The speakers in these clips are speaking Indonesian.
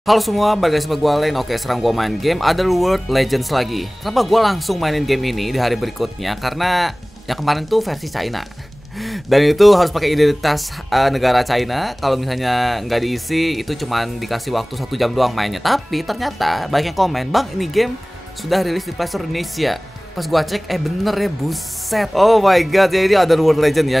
Halo semua, balik lagi sama gue Len. Oke, sekarang gue main game Otherworld Legends lagi. Kenapa gue langsung mainin game ini di hari berikutnya? Karena yang kemarin tuh versi China. Dan itu harus pakai identitas uh, negara China. Kalau misalnya nggak diisi, itu cuman dikasih waktu satu jam doang mainnya. Tapi ternyata banyak yang komen Bang, ini game sudah rilis di Playstore Indonesia. Pas gua cek, eh bener ya, buset. Oh my god, ya ini Otherworld Legend ya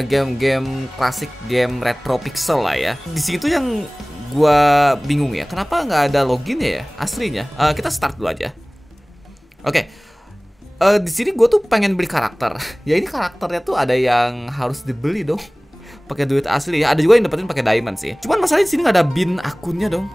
Game-game klasik, game retro pixel lah ya. Di situ yang gua bingung ya kenapa nggak ada login ya aslinya? Uh, kita start dulu aja. Oke. Okay. uh, eh, di sini gue tuh pengen beli karakter. Ya ini karakternya tuh ada yang harus dibeli dong. Pakai duit asli ya. Ada juga yang dapetin pakai diamond sih. Cuman masalahnya di sini nggak ada bin akunnya dong.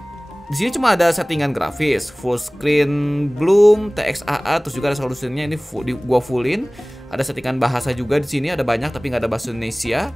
Di sini cuma ada settingan grafis full screen bloom TXAA terus juga ada solusinya. Ini full, di, gua fullin. Ada settingan bahasa juga di sini ada banyak tapi nggak ada bahasa Indonesia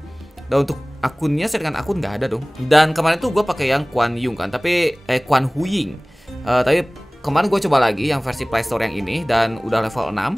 dan untuk akunnya settingan akun nggak ada dong. Dan kemarin tuh gue pakai yang Kuan Yung kan, tapi eh Kuan Huying. Uh, tapi kemarin gue coba lagi yang versi Play Store yang ini dan udah level 6. Uh,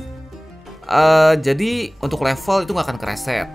eh, jadi untuk level itu nggak akan kereset.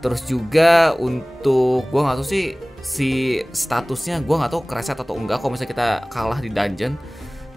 Terus juga untuk gue nggak tahu sih si statusnya gue nggak tahu kereset atau enggak kalau misalnya kita kalah di dungeon.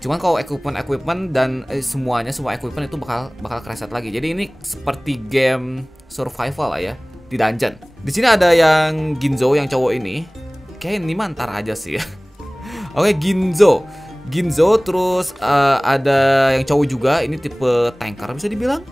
Cuman kalau equipment equipment dan eh, semuanya semua equipment itu bakal bakal kereset lagi. Jadi ini seperti game survival lah ya di dungeon. Di sini ada yang Ginzo yang cowok ini. Kayak ini mantar aja sih ya. Oke, Ginzo. Ginzo terus uh, ada yang cowok juga, ini tipe tanker bisa dibilang.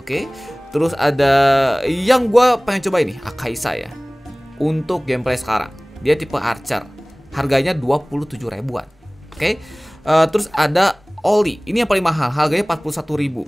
Oke. Terus ada yang gue pengen coba ini, Akaisa ya. Untuk gameplay sekarang. Dia tipe archer. Harganya 27 ribuan. Oke. Uh, terus ada Oli. Ini yang paling mahal, harganya 41 ribu.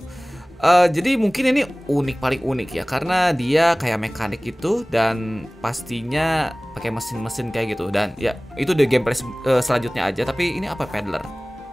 Uh, jadi mungkin ini unik paling unik ya. Karena dia kayak mekanik itu dan pastinya pakai mesin-mesin kayak gitu. Dan ya itu the gameplay uh, selanjutnya aja. Tapi ini apa peddler?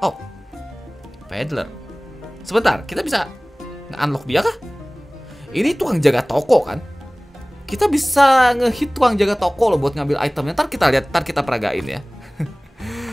Oh peddler. Sebentar kita bisa unlock dia kah? Ini tukang jaga toko kan? Kita bisa ngehit tukang jaga toko loh buat ngambil itemnya. Ntar kita lihat ntar kita peragain ya.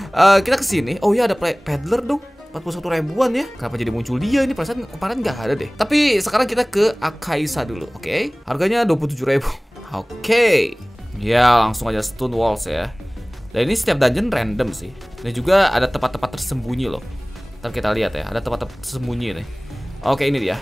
Uh, kita ke sini oh ya ada peddler dong 41 ribuan ya. Kenapa jadi muncul dia ini? Perasaan kemarin nggak ada deh. Tapi sekarang kita ke Akaisa dulu oke? Okay? Harganya 27 ribu. Oke. Okay. Ya langsung aja stone walls ya. Dan ini setiap dungeon random sih. Dan juga ada tempat-tempat tersembunyi loh. Ntar kita lihat ya Ada tempat-tempat tersembunyi nih. Oke ini dia.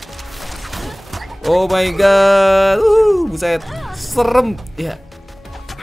Oh my god. Uh, Buset. Serem. Ya.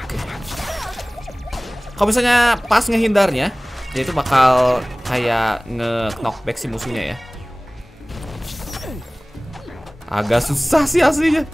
Okay. Kalau misalnya pas ngehindarnya dia itu bakal kayak nge-knockback si musuhnya ya. Agak susah sih aslinya.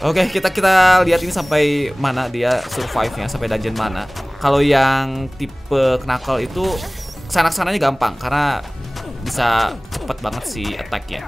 Oke, kita kita lihat ini sampai mana dia survive-nya, sampai dungeon mana. Kalau yang tipe knuckle itu sana sananya gampang karena bisa cepet banget si attack-nya.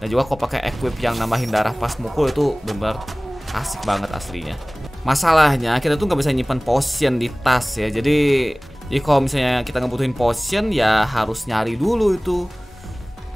Dan juga kalau pakai equip yang nambahin darah pas mukul itu benar asik banget aslinya. Masalahnya kita tuh nggak bisa nyimpan potion di tas ya. Jadi jadi kalau misalnya kita ngebutuhin potion ya harus nyari dulu itu.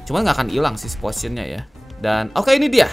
Cuman nggak akan hilang sih potionnya ya. Dan oke okay, ini dia.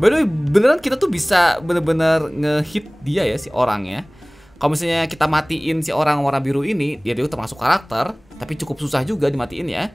By the way, beneran kita tuh bisa bener-bener ngehit dia ya si orangnya. Kalau misalnya kita matiin si orang warna biru ini, dia dia termasuk karakter, tapi cukup susah juga dimatiin ya.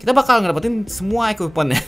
Kita bakal ngedapetin semua equipmentnya.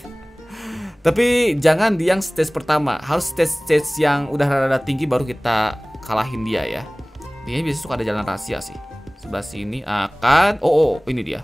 tapi jangan di yang stage pertama, harus stage-stage yang udah rada-rada tinggi baru kita kalahin dia ya. Dia biasanya suka ada jalan rahasia sih sebelah sini akan oh, oh ini dia.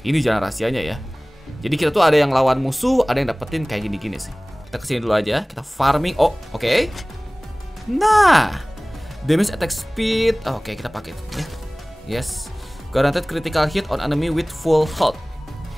Ini jalan rahasianya ya. Jadi kita tuh ada yang lawan musuh ada yang dapetin kayak gini-gini sih. Kita ke sini dulu aja kita farming. Oh oke. Okay. nah damage attack speed. Oh, oke okay, kita pakai itu ya. Yes. Guaranteed critical hit on enemy with full health.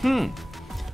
Hmm.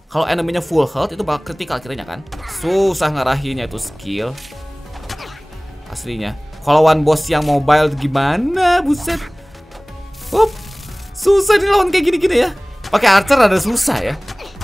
Kalau enemynya full health itu bakal critical kiranya kan? Susah ngarahinnya itu skill. Aslinya. Kalau one boss yang mobile gimana buset Up. Susah nih lawan kayak gini-gini ya. Pakai archer ada susah ya.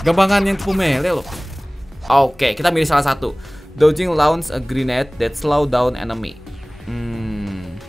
Gampangan yang tipu melee loh. Oke, kita milih salah satu. Dodging launch a grenade that slow down enemy. Hmm.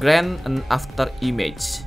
Grand and after image.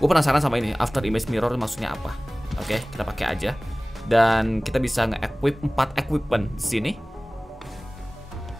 Gue penasaran sama ini. After image mirror maksudnya apa? Oke, kita pakai aja. Dan kita bisa nge-equip 4 equipment di sini.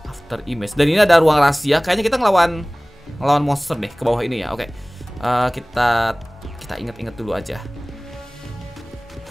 After image. Dan ini ada ruang rahasia. Kayaknya kita ngelawan ngelawan monster deh ke bawah ini ya. Oke uh, kita kita ingat-ingat dulu aja.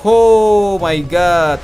Oh my god.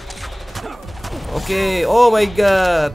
Oke, okay. oh my god.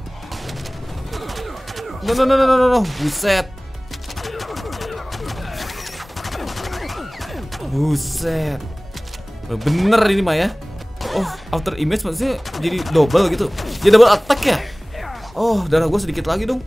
No no no no no no, buset. Buset. Bener ini mah ya. Oh, after image maksudnya jadi double gitu. Jadi double attack ya? Oh, darah gue sedikit lagi dong.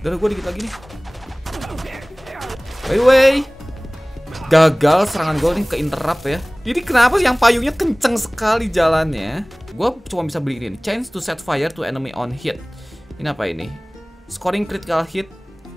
Darah gue dikit lagi nih. By the way, gagal serangan gue nih ke interrupt ya. Jadi kenapa yang payungnya kenceng sekali jalannya? Gue cuma bisa beli ini. Chance to set fire to enemy on hit. Ini apa ini? Scoring critical hit,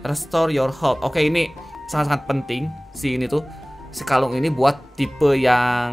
restore your health. Oke, ini sangat-sangat penting si ini tuh. Si kalung ini buat tipe yang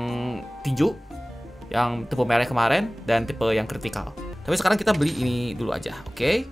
tinju yang tipe merah kemarin dan tipe yang kritikal. Tapi sekarang kita beli ini dulu aja, oke? Okay?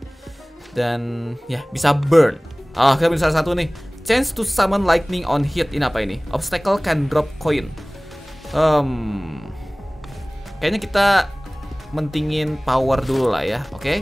Dan ya bisa burn. Ah, kita bisa salah satu nih. Chance to summon lightning on hit. Ini apa ini? Obstacle can drop coin. Um, kayaknya kita mentingin power dulu lah ya, oke? Okay?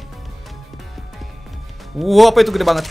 Wow, apa itu gede banget?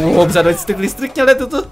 Wow, bisa ada listrik-listriknya lihat itu tuh.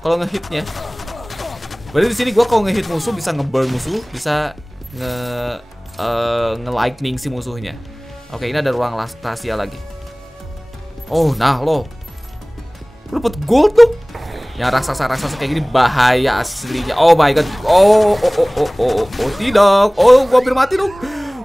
Kalau ngehitnya. Berarti di sini gua kalau ngehit musuh bisa ngeburn musuh, bisa nge uh, nge-lightning si musuhnya. Oke, ini ada ruang rahasia lagi. Oh, nah lo. Lu dapat gold tuh. Yang raksasa-raksasa kayak gini bahaya aslinya. Oh my god. Oh, oh, oh, oh, oh, oh, oh tidak. Oh, gua hampir mati dong.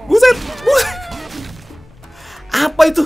Buset. Apa itu?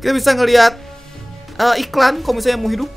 Kita bisa ngelihat uh, iklan kalau misalnya mau hidup.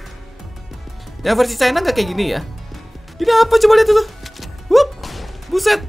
Yang versi China nggak kayak gini ya. Ini apa coba lihat itu. Wup. Buset.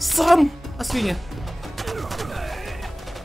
Serem aslinya.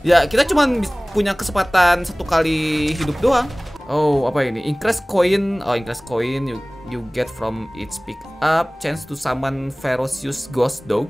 Ya, kita cuma punya kesempatan satu kali hidup doang. Oh, apa ini? Increase coin. Oh, increase coin you you get from its pick up. Chance to summon ferocious ghost dog.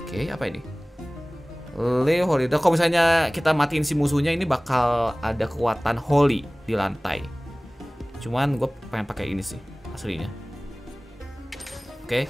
Oke, okay, apa ini? Leo Holy. Kalau misalnya kita matiin si musuhnya ini bakal ada kekuatan holy di lantai. Cuman gue pengen pakai ini sih aslinya. Oke, okay.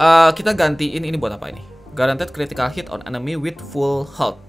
uh, kita gantiin ini buat apa ini? Guaranteed critical hit on enemy with full health.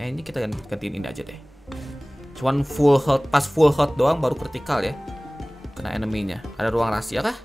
Kayaknya kita gantiin ini aja deh. Cuman full health, pas full health doang baru critical ya. Kena enemy-nya. Ada ruang rahasia kah?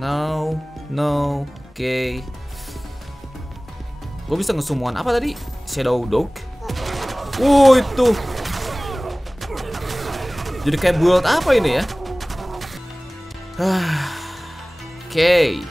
No, no, oke. Okay. Gue bisa ngesumuan apa tadi? Shadow Dog. Oh itu. Jadi kayak build apa ini ya? Oke. Okay.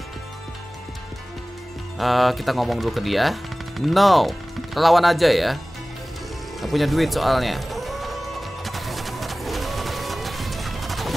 Uh, kita ngomong dulu ke dia. No. Kita lawan aja ya. Gak punya duit soalnya.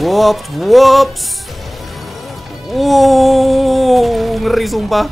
Whoops, whoops. Uh, ngeri sumpah.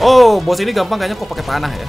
Oh, bos ini gampang kayaknya kok pakai panah ya.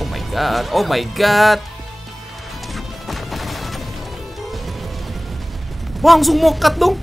Oh my god. Oh my god. Langsung mokat dong.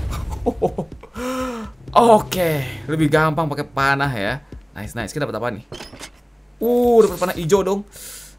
Oke, lebih gampang pakai panah ya. Nice, nice. Kita dapat apa nih? Uh, dapat panah hijau dong.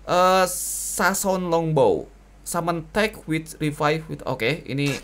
Uh, Sason Longbow. Summon tag with revive with. Oke, okay, ini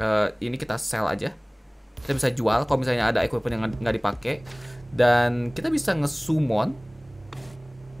uh, ini kita sell aja. Kita bisa jual kalau misalnya ada equipment yang nggak dipakai. Dan kita bisa nge-summon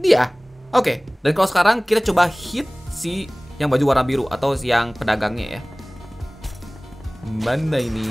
dia. Oke, okay. dan kalau sekarang kita coba hit si yang baju warna biru atau yang pedagangnya ya. Mana ini?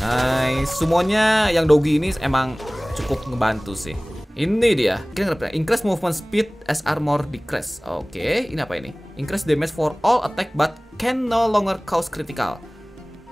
Nice, semuanya yang dogi ini emang cukup ngebantu sih. Ini dia. Kita nggak Increase movement speed as armor decrease. Oke, okay. ini apa ini? Increase damage for all attack but can no longer cause critical.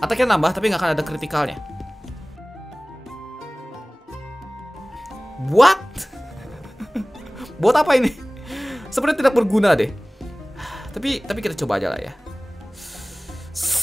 Attacknya nambah tapi nggak akan ada kritikalnya. What? Buat apa ini? Sebenarnya tidak berguna deh. Tapi tapi kita coba aja lah ya.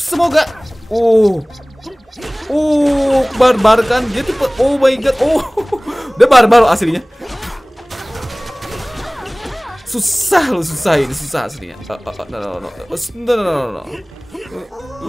Semoga Oh Oh barbar kan Dia tipe Oh my god Oh Dia barbar loh aslinya Susah loh susah ini Susah aslinya uh, uh, uh, no, no, no. no, no.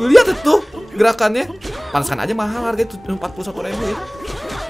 Lihat itu Gerakannya Panaskan aja mahal harga itu 41 ribu ya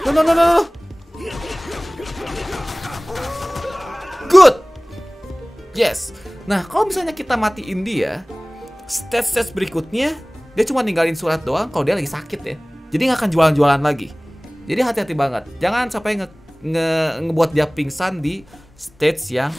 No no no no. Good. Yes. Nah, kalau misalnya kita matiin dia, stats-stats berikutnya dia cuma ninggalin surat doang kalau dia lagi sakit ya. Jadi nggak akan jualan-jualan lagi. Jadi hati-hati banget. Jangan sampai nge, nge ngebuat dia pingsan di stage yang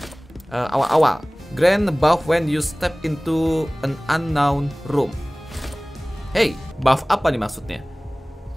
uh, awal-awal. Grand buff when you step into an unknown room. Hey, buff apa nih maksudnya?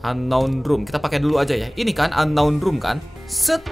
Unknown room. Kita pakai dulu aja ya. Ini kan unknown room kan? Set.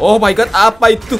Oh my god, apa itu?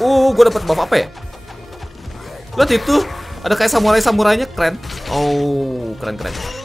Uh, gue dapat buff apa ya? Lihat itu, ada kayak samurai-samurainya keren. Oh, keren-keren.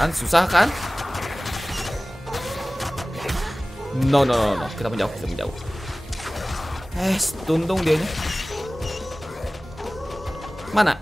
Kan susah kan? No, no, no, no. Kita menjauh, kita menjauh. Eh, tuntung dia Mana?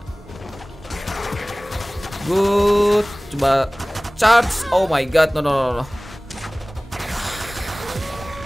Good. Coba charge. Oh my god, no, no, no, no.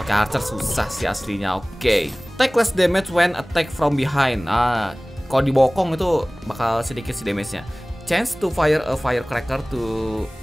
Pakai archer susah sih aslinya. Oke. Okay. Take less damage when attack from behind. Ah, kalau dibokong itu bakal sedikit sih damage-nya. Chance to fire a firecracker to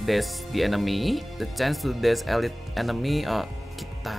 dash the enemy. The chance to dash elite enemy. Uh, kita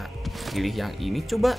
pilih yang ini coba.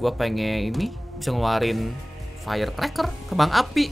Gua pengen ini bisa ngeluarin firecracker, kembang api.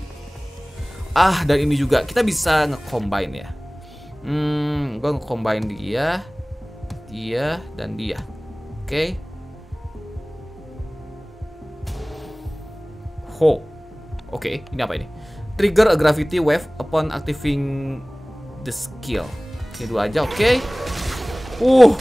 Ah, dan ini juga kita bisa nge-combine ya. Hmm, gua nge-combine dia, dia dan dia. Oke. Okay. Ho. Oke, okay, ini apa ini? Trigger a gravity wave upon activating the skill. Ini dua aja, oke. Okay. Uh.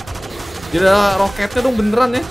Jadi roketnya dong beneran ya.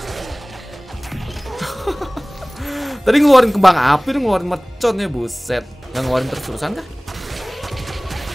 Tadi ngeluarin kembang api, ngeluarin mercon ya, buset. Nggak ngeluarin terus-terusan kah?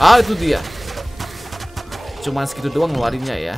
Ah, itu dia. Cuman segitu doang ngeluarinnya ya.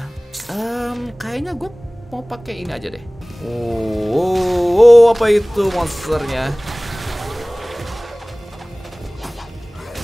Um, kayaknya gue mau pakai ini aja deh. Oh, oh, oh apa itu monsternya?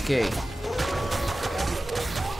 Oke.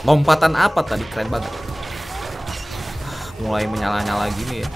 Lompatan apa tadi? Keren banget. Mulai menyala-nyala gini ya.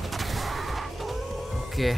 Oke.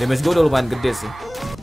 Damage gue udah lumayan gede sih.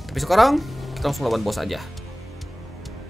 Tapi sekarang kita langsung lawan bos aja.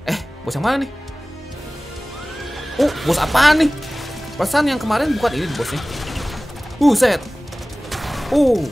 Eh, bos yang mana nih? Oh, bos apa nih? Perasaan yang kemarin bukan ini bosnya. Buset. Uh.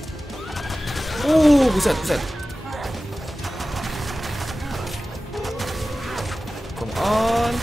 Uh, buset, buset. Come on.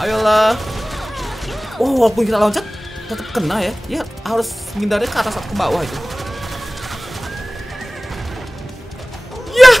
Ayolah. Oh, walaupun kita loncat tetap kena ya. Ya, harus menghindari ke atas atau ke bawah itu. Ya.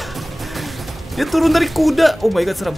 Dia turun dari kuda. Oh my god, serem.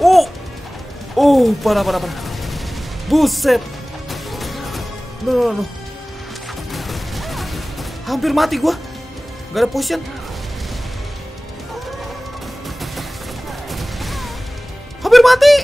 Oh. Oh, parah parah parah. Buset. No, no, no. Hampir mati gua. Gak ada potion. Hampir mati.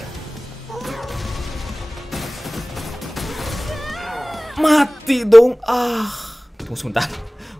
Mati dong. Ah. Tunggu sebentar.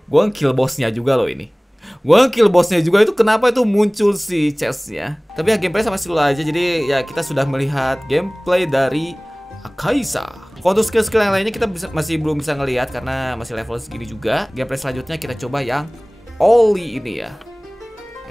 Gua kill bosnya juga loh ini. Gua kill bosnya juga itu kenapa itu muncul si chestnya. Tapi ya gameplay sama dulu aja. Jadi ya kita sudah melihat gameplay dari Akaisa. Kalau untuk skill-skill yang lainnya kita bisa, masih belum bisa ngelihat karena masih level segini juga. Gameplay selanjutnya kita coba yang Oli ini ya.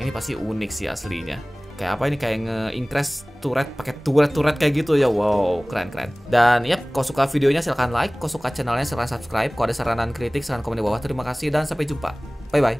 Ini pasti unik sih aslinya. Kayak apa ini kayak nge-increase turret pakai turret-turret kayak gitu ya. Wow, keren-keren. Dan ya, kalau suka videonya silahkan like, kalau suka channelnya silahkan subscribe. Kalau ada saran dan kritik silahkan komen di bawah. Terima kasih dan sampai jumpa. Bye bye.